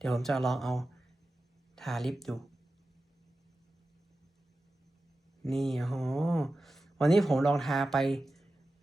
เดี๋ยวผมจะลองเอาทาลิปดู นี่โอ้โหวันนี้ผมลองทาไป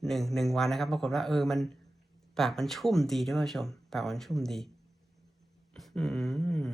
หนึ่งหนึ่งวันนะครับ ปรากฏว่าเออมันปากมันชุ่มดีด้วยผู้ชม ปากมันชุ่มดี อืม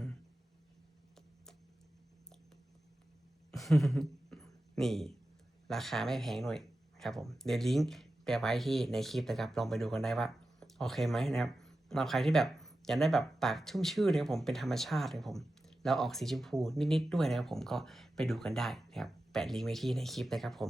นี่ราคาไม่แพงด้วยครับผมเดี๋ยวลิงก์ไปไว้ที่ในคลิปนะครับ ลองไปดูกันได้ว่า โอเคไหมนะครับสำหรับใครที่แบบ อยากได้แบบปากชุ่มชื่นนะครับผมเป็นธรรมชาตินะครับผมแล้วออกสีชมพูนิดๆด้วยนะครับผมก็ไปดูกันได้นะครับแปะลิงก์ไว้ที่ในคลิปนะครับผม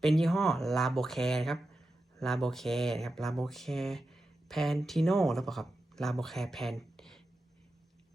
เป็นยี่ห้อลาโบแคนะครับลาโบแคนะครับลาโบแคร์แพนทิโนหรือเปล่าครับลาโบแคร์แพน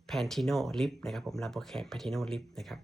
แพนทิโนลิปนะครับผมลาโบแคร์แพนทิโนลิปนะครับ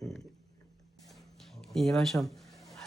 อืมนี่ท่านผู้ชม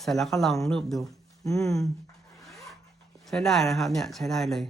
เสร็จแล้วก็ลองรูปดู อืม ใช้ได้นะครับ เนี่ยใช้ได้เลย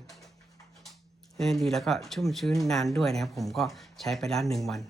ดีแล้วก็ชุ่มชื้นนานด้วยนะครับ ผมก็ใช้ไปด้านหนึ่งวัน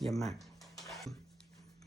เยี่ยมมาก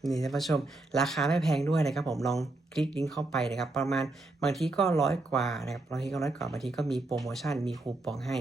นี่ท่านผู้ชม ราคาไม่แพงด้วยนะครับ ผมลองคลิกลิงก์เข้าไปนะครับ ประมาณบางทีก็ร้อยกว่านะครับบางทีก็ร้อยกว่าบางทีก็มีโปรโมชั่นมีคูปองให้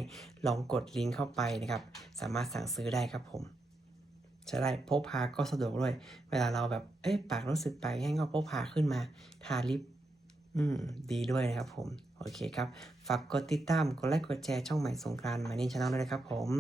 ลองกดลิงก์เข้าไปนะครับ สามารถสั่งซื้อได้ครับผมใช้ได้พกพาก็สะดวกด้วย เวลาเราแบบ เอ๊ะปากรู้สึกไปแห้งก็พกพาขึ้นมา ทาลิป อืม ดีด้วยนะครับผม โอเคครับ ฝากกดติดตาม กดไลค์ กดแชร์ช่องใหม่สงกรานต์มานี่ชาแนลด้วยนะครับผม